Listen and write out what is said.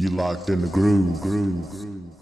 You locked in the groove, groove, groove.